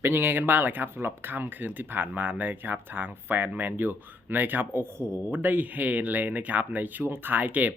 เป็นยังไงกันบ้างล่ะครับสำหรับค่ำคืนที่ผ่านมานะครับทางแฟนแมนยูนะครับโอ้โหได้เฮนเลยนะครับในช่วงท้ายเกม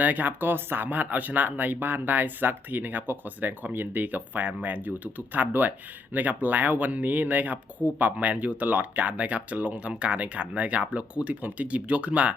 นะครับก็สามารถเอาชนะในบ้านได้สักทีนะครับก็ขอแสดงความยินดีกับแฟนแมนยูทุกๆท่านด้วยนะครับแล้ววันนี้นะครับคู่ปรับแมนยูตลอดการนะครับจะลงทำการแข่งขันนะครับแล้วคู่ที่ผมจะหยิบยกขึ้นมา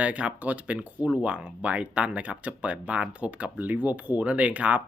นะครับก็จะเป็นคู่ระหว่างไบตันนะครับจะเปิดบ้านพบกับลิเวอร์พูลนั่นเองครับ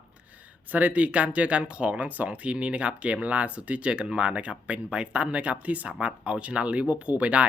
สถิติการเจอกันของทั้งสองทีมนี้นะครับเกมล่าสุดที่เจอกันมานะครับเป็นไบตันนะครับที่สามารถเอาชนะลิเวอร์พูลไปได้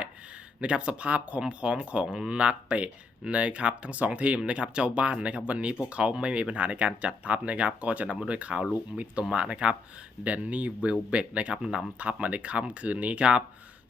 นะครับสภาพความพร้อมของนักเตะนะครับทั้งสองทีมนะครับเจ้าบ้านนะครับวันนี้พวกเขาไม่มีปัญหาในการจัดทัพนะครับก็จะนำมาด้วยขาวลุมิโตมะนะครับแดนนี่เวลเบกนะครับนำทัพมาในค่ำคืนนี้ครับ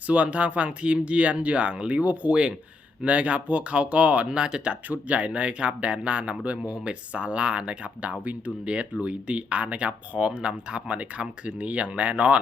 ส่วนทางฝั่งทีมเยือนอย่างลิเวอร์พูลเอง นะครับพวกเขาก็น่าจะจัดชุดใหญ่นะครับแดนหน้านำมาด้วยโมฮัมเหม็ดซาลานะครับดาวินดุนเดสหลุยดีอาร์นะครับพร้อมนำทัพมาในค่ำคืนนี้อย่างแน่นอน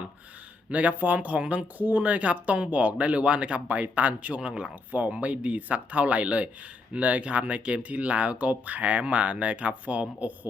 นะครับฟอร์มของทั้งคู่นะครับต้องบอกได้เลยว่านะครับไบตันช่วงหลังๆ ฟอร์มไม่ดีสักเท่าไหร่เลยนะครับในเกมที่แล้วก็แพ้มานะครับฟอร์มโอ้โห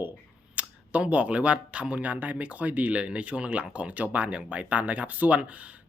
ต้องบอกเลยว่าทำผลงานได้ไม่ค่อยดีเลยในช่วงหลังๆของเจ้าบ้านอย่างไบรตันนะครับ ส่วน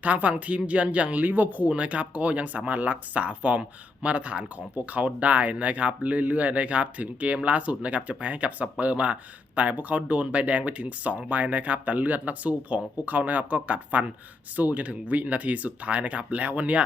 ทางฝั่งทีมเยือนอย่างลิเวอร์พูลนะครับก็ยังสามารถรักษาฟอร์มมาตรฐานของพวกเขาได้นะครับ เรื่อยๆนะครับถึงเกมล่าสุดนะครับจะแพ้ให้กับสเปอร์มา แต่พวกเขาโดนใบแดงไปถึง 2 ใบนะครับ แต่เลือดนักสู้ของพวกเขานะครับก็กัดฟันสู้จนถึงวินาทีสุดท้ายนะครับ แล้ววันเนี้ย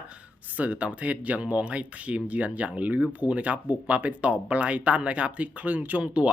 สื่อต่างประเทศยังมองให้ทีมเยือนอย่างลิเวอร์พูลนะครับบุกมาเป็นต่อไบรตันนะครับที่ครึ่งช่วงตัว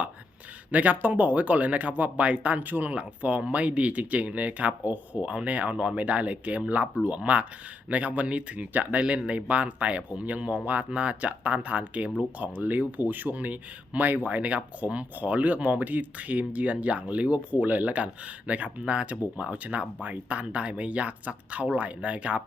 นะครับต้องบอกไว้ก่อนเลยนะครับว่าไบรตันช่วงหลังๆฟอร์มไม่ดีจริงๆนะครับโอ้โหเอาแน่เอานอนไม่ได้เลยเกมรับหลวมมากนะครับวันนี้ถึงจะได้เล่นในบ้านแต่ผมยังมองว่าน่าจะต้านทานเกมลุกของลิเวอร์พูลช่วงนี้ไม่ไหวนะครับผมขอเลือกมองไปที่ทีมเยือนอย่างลิเวอร์พูลเลยแล้วกันนะครับน่าจะบุกมาเอาชนะไบรตันได้ไม่ยากสักเท่าไหร่นะครับ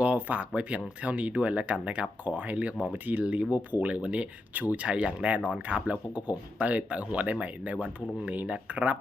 ก็ฝากไว้เพียงเท่านี้ด้วยแล้วกันนะครับ ขอให้เลือกมองไปที่ลิเวอร์พูลเลยวันนี้ ชูชัยอย่างแน่นอนครับ แล้วพบกับผมเต้ยเต๋อหัวได้ใหม่ในวันพรุ่งนี้นะครับ